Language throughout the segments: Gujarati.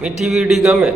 મીઠીવીડી ગામે.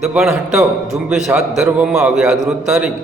દબાણ હટાવ. ઝુંબેશ હાથ ધરવામાં આવી. આજરોજ તારીખ.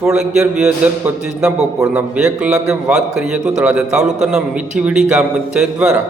સોળ અગિયાર બે હજાર પચીસના બપોરના બે કલાકે વાત કરીએ તો તળાજા તાલુકાના મીઠીવીડી ગ્રામ પંચાયત દ્વારા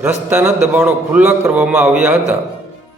રસ્તાના દબાણો ખુલ્લા કરવામાં આવ્યા હતા.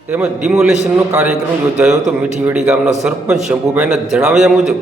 તેમજ ડિમોલેશનનો કાર્યક્રમ યોજાયો હતો. મીઠીવીડી ગામના સરપંચ શંભુભાઈના જણાવ્યા મુજબ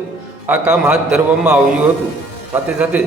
આ કામ હાથ ધરવામાં આવ્યું હતું. સાથે સાથે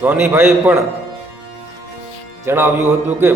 ધોનીભાઈએ પણ જણાવ્યું હતું કે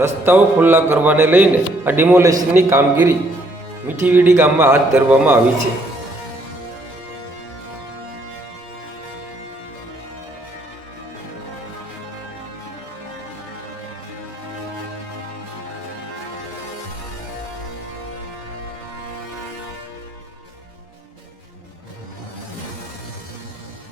રસ્તાઓ ખુલ્લા કરવાને લઈને આ ડિમોલેશનની કામગીરી મીઠીવીડી ગામમાં હાથ ધરવામાં આવી છે.